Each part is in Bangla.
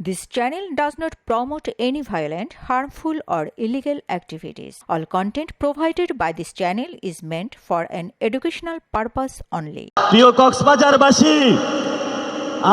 This channel does not promote any violent, harmful, or illegal activities. All content provided by this channel is meant for an educational purpose only. প্রিয় কক্সবাজারবাসী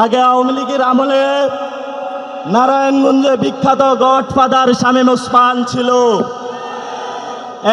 আগে আওয়ামী লীগের আমলে নারায়ণগঞ্জে বিখ্যাত গডফাদার শামীম ওসমান ছিল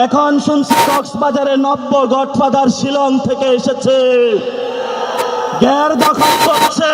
এখন শুনছি কক্সবাজারে নব্য গডফাদার শিলং থেকে এসেছে গ্যার দখল করছে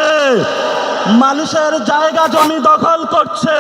মানুষের জায়গা জমি দখল করছে।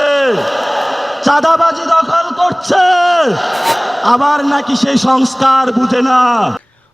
চাঁদাবাজি দখল করছে। আবার নাকি সেই সংস্কার বুঝে না।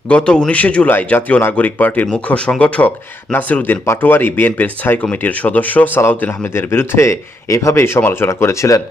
গত উনিশে জুলাই জাতীয় নাগরিক পার্টির মুখ্য সংগঠক নাসিরুদ্দিন পাটোয়ারি বিএনপির স্থায়ী কমিটির সদস্য সালাউদ্দিন আহমেদের বিরুদ্ধে এভাবেই সমালোচনা করেছিলেন।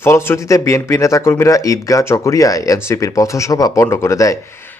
ফলশ্রুতিতে বিএনপি নেতাকর্মীরা ঈদগাহ, চকরিয়ায় এনসিপির পথসভা পণ্ড করে দেয়।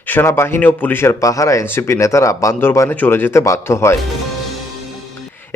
সেনাবাহিনী ও পুলিশের পাহারা এনসিপি নেতারা বান্দরবানে চলে যেতে বাধ্য হয়।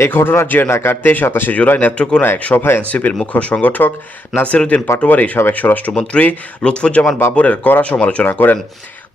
এই ঘটনার জের না কাটতে সাতাশে জুলাই নেত্রকোনা এক সভায় এনসিপির মুখ্য সংগঠক নাসিরুদ্দিন পাটোয়ারি, সাবেক স্বরাষ্ট্রমন্ত্রী লুৎফুজ্জামান বাবরের কড়া সমালোচনা করেন।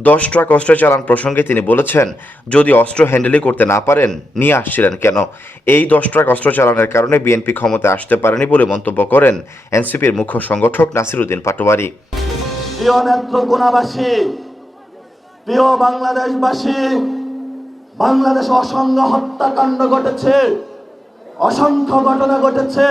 দশ ট্রাক অস্ত্র চালান প্রসঙ্গে তিনি বলেছেন, যদি অস্ত্র হ্যান্ডেলই করতে না পারেন, নিয়ে আসছিলেন কেন? এই দশ ট্রাক অস্ত্র চালানের কারণে বিএনপি ক্ষমতায় আসতে পারেনি বলে মন্তব্য করেন এনসিপির মুখ্য সংগঠক নাসিরুদ্দিন পাটোয়ারি। প্রিয় নেত্রকোনাবাসী, প্রিয় বাংলাদেশবাসী, বাংলাদেশে অসংখ্য হত্যাকাণ্ড ঘটেছে। অসংখ্য ঘটনা ঘটেছে।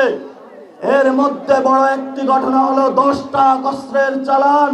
এর মধ্যে বড় একটি ঘটনা হলো দশটা অস্ত্রের চালান।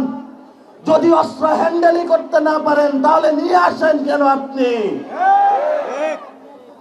যদি অস্ত্র হ্যান্ডেলই করতে না পারেন, তাহলে নিয়ে আসেন কেন আপনি?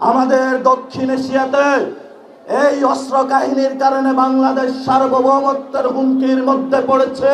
আমাদের দক্ষিণ এশিয়াতে এই অস্ত্র কাহিনীর কারণে বাংলাদেশ সার্বভৌমত্বের হুমকির মধ্যে পড়েছে।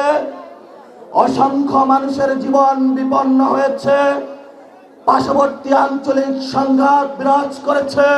অসংখ্য মানুষের জীবন বিপন্ন হয়েছে। পার্শ্ববর্তী আঞ্চলিক সংঘাত বিরাজ করেছে।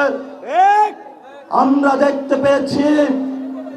আমরা দেখতে পেয়েছি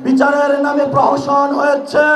বিচারের নামে প্রহসন হয়েছে।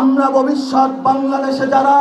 আমরা ভবিষ্যৎ বাংলাদেশে যারা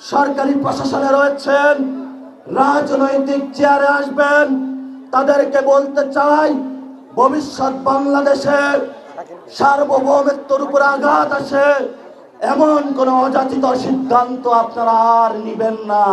সরকারি প্রশাসনে রয়েছেন রাজনৈতিক চেয়ারে আসবেন তাদেরকে বলতে চাই ভবিষ্যৎ বাংলাদেশে সার্বভৌমত্বর উপর আঘাত আসে এমন কোন অযাচিত সিদ্ধান্ত আপনারা আর নিবেন না।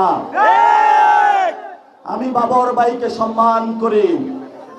আমি বাবর ভাইকে সম্মান করি।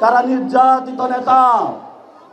তারা নির্যাতিত নেতা?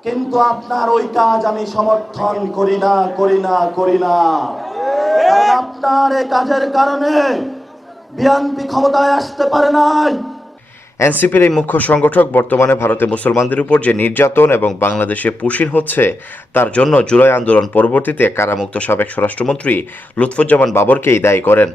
কিন্তু আপনার ওই কাজ আমি সমর্থন করি না করি না করি না। আপনার এই কাজের কারণে বিএনপি ক্ষমতায় আসতে পারে নাই। এনসিপির এই মুখ্য সংগঠক বর্তমানে ভারতে মুসলমানদের উপর যে নির্যাতন এবং বাংলাদেশে পুশিন হচ্ছে, তার জন্য জুলাই আন্দোলন পরবর্তীতে কারামুক্ত সাবেক স্বরাষ্ট্রমন্ত্রী লুৎফুজ্জামান বাবরকেই দায়ী করেন।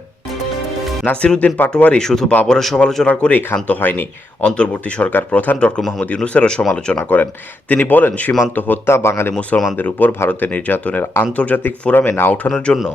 নাসিরুদ্দিন পাটোয়ারি শুধু বাবরের সমালোচনা করেই ক্ষান্ত হয়নি। অন্তর্বর্তী সরকার প্রধান ডক্টর মোহাম্মদ ইউনুসেরও সমালোচনা করেন। তিনি বলেন, সীমান্ত হত্যা, বাঙালি মুসলমানদের উপর ভারতের নির্যাতনের আন্তর্জাতিক ফোরামে না ওঠানোর জন্য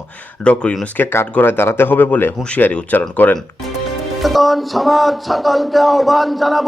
ডক্টর ইউনুসকে কাঠগড়ায় দাঁড়াতে হবে বলে হুঁশিয়ারি উচ্চারণ করেন। সমাজ সকলকে আহ্বান জানাব,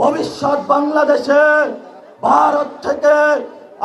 ভবিষ্যৎ বাংলাদেশে ভারত থেকে,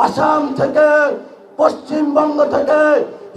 আসাম থেকে, পশ্চিমবঙ্গ থেকে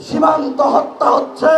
সীমান্ত হত্যা হচ্ছে।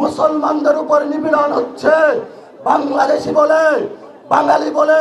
মুসলমানদের উপর নিপীড়ন হচ্ছে। বাংলাদেশি বলে, বাঙালি বলে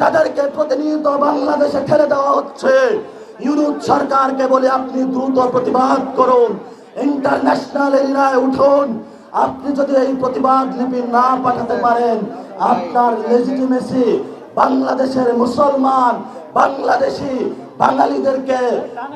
যাদেরকে প্রতিনিয়ত বাংলাদেশে ঠেলে দেওয়া হচ্ছে ইউনুস সরকারকে বলে আপনি দ্রুত প্রতিবাদ করুন, ইন্টারন্যাশনাল এরিয়ায় উঠুন। আপনি যদি এই প্রতিবাদ লিপি না পাঠাতে পারেন, আপনার লেজিটিমেসি বাংলাদেশের মুসলমান বাংলাদেশি বাঙালিদেরকে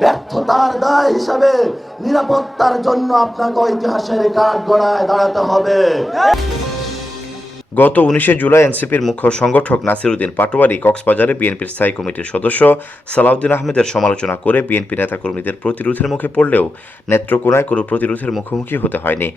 ব্যর্থতার দায় হিসাবে নিরাপত্তার জন্য আপনাকে ঐতিহাসের কাঠ গড়ায় দাঁড়াতে হবে। গত উনিশে জুলাই এনসিপির মুখ্য সংগঠক নাসিরুদ্দিন পাটোয়ারি কক্সবাজারে বিএনপির স্থায়ী কমিটির সদস্য সালাউদ্দিন আহমেদের সমালোচনা করে বিএনপি নেতাকর্মীদের প্রতিরোধের মুখে পড়লেও নেত্রকোনায় কোনো প্রতিরোধের মুখোমুখি হতে হয়নি।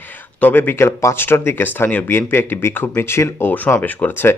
তবে বিকেল পাঁচটার দিকে স্থানীয় বিএনপি একটি বিক্ষোভ মিছিল ও সমাবেশ করেছে।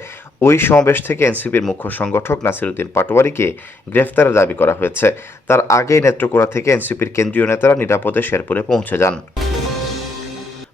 ওই সমাবেশ থেকে এনসিপির মুখ্য সংগঠক নাসিরুদ্দিন পাটোয়ারিকে গ্রেফতারের দাবি করা হয়েছে। তার আগেই নেত্রকোনা থেকে এনসিপির কেন্দ্রীয় নেতারা নিরাপদে শেরপুরে পৌঁছে যান।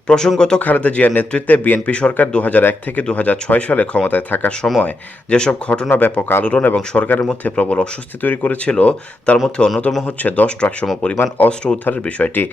প্রসঙ্গত খালেদা জিয়ার নেতৃত্বে বিএনপি সরকার দু হাজার এক থেকে দু হাজার ছয় সালে ক্ষমতায় থাকার সময় যেসব ঘটনা ব্যাপক আলোড়ন এবং সরকারের মধ্যে প্রবল অস্বস্তি তৈরি করেছিল, তার মধ্যে অন্যতম হচ্ছে দশ ট্রাক সম পরিমাণ অস্ত্র উদ্ধারের বিষয়টি।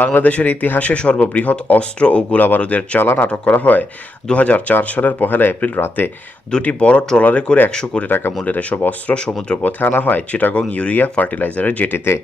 বাংলাদেশের ইতিহাসে সর্ববৃহৎ অস্ত্র ও গোলাবারুদের চালান আটক করা হয় দু হাজার চার সালের পহেলা এপ্রিল রাতে। দুটি বড় ট্রলারে করে একশো কোটি টাকা মূল্যের এসব অস্ত্র সমুদ্রপথে আনা হয় চিটাগং ইউরিয়া ফার্টিলাইজারের জেটিতে।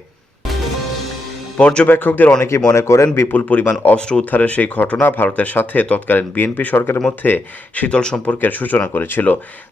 পর্যবেক্ষকদের অনেকেই মনে করেন বিপুল পরিমাণ অস্ত্র উদ্ধারের সেই ঘটনা ভারতের সাথে তৎকালীন বিএনপি সরকারের মধ্যে শীতল সম্পর্কের সূচনা করেছিল।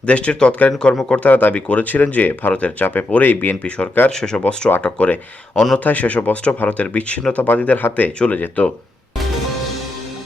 দেশটির তৎকালীন কর্মকর্তারা দাবি করেছিলেন যে, ভারতের চাপে পড়েই বিএনপি সরকার সেসব অস্ত্র আটক করে, অন্যথায় সেসব অস্ত্র ভারতের বিচ্ছিন্নতাবাদীদের হাতে চলে যেত।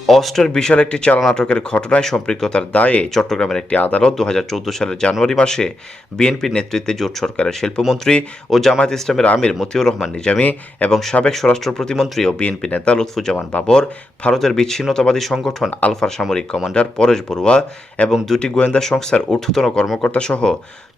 অস্ত্রের বিশাল একটি চালান নাটকের ঘটনায় সম্পৃক্ততার দায়ে চট্টগ্রামের একটি আদালত দু হাজার চৌদ্দ সালের জানুয়ারি মাসে বিএনপির নেতৃত্বে জোট সরকারের শিল্পমন্ত্রী ও জামায়াত ইসলামের আমির মতিউর রহমান নিজামী এবং সাবেক স্বরাষ্ট্র প্রতিমন্ত্রী ও বিএনপি নেতা লুৎফুজ্জামান বাবর, ভারতের বিচ্ছিন্নতাবাদী সংগঠন আলফার সামরিক কমান্ডার পরেশ বড়ুয়া এবং দুটি গোয়েন্দা সংস্থার ঊর্ধ্বতন কর্মকর্তা সহ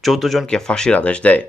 চৌদ্দ জনকে ফাঁসির আদেশ দেয়।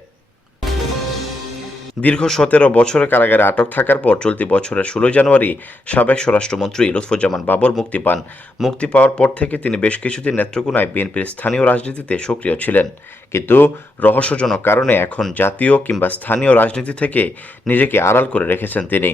দীর্ঘ সতেরো বছরের কারাগারে আটক থাকার পর চলতি বছরের ষোলোই জানুয়ারি সাবেক স্বরাষ্ট্রমন্ত্রী লুৎফুজ্জামান বাবর মুক্তি পান। মুক্তি পাওয়ার পর থেকে তিনি বেশ কিছুদিন নেত্রকোনায় বিএনপির স্থানীয় রাজনীতিতে সক্রিয় ছিলেন। কিন্তু রহস্যজনক কারণে এখন জাতীয় কিংবা স্থানীয় রাজনীতি থেকে নিজেকে আড়াল করে রেখেছেন তিনি।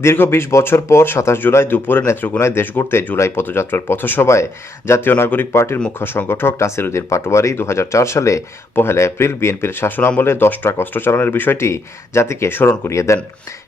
দীর্ঘ বিশ বছর পর সাতাশ জুলাই দুপুরে নেত্রকোনায় দেশ গড়তে জুলাই পদযাত্রার পথসভায় জাতীয় নাগরিক পার্টির মুখ্য সংগঠক নাসিরুদ্দিন পাটোয়ারি দু হাজার চার সালে পহেলা এপ্রিল বিএনপির শাসনামলে দশ ট্রাক অস্ত্র চালানোর বিষয়টি জাতিকে স্মরণ করিয়ে দেন।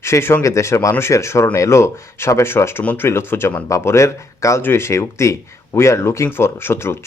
সেই সঙ্গে দেশের মানুষের স্মরণে এলো সাবেক স্বরাষ্ট্রমন্ত্রী লুৎফুজ্জামান বাবরের কালজয়ী সেই উক্তি উই আর লুকিং ফর শত্রুজ।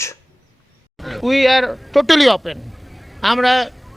উই আর টোটালি ওপেন আমরা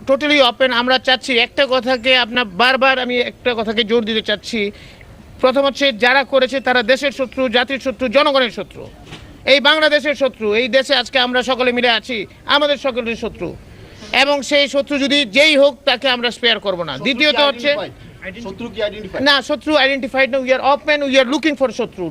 টোটালি ওপেন আমরা চাচ্ছি একটা কথাকে আপনার বারবার আমি একটা কথাকে জোর দিতে চাচ্ছি প্রথম হচ্ছে যারা করেছে তারা দেশের শত্রু জাতির শত্রু জনগণের শত্রু। এই বাংলাদেশের শত্রু এই দেশে আজকে আমরা সকলে মিলে আছি আমাদের সকলের শত্রু। এবং সেই শত্রু যদি যেই হোক তাকে আমরা স্পেয়ার করব না। দ্বিতীয়ত হচ্ছে না শত্রু আইডেন্টিফাইড না we are man we are looking for শত্রু।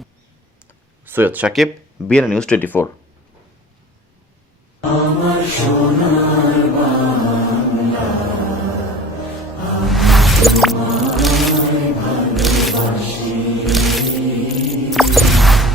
Syed Sakib BNA news twenty four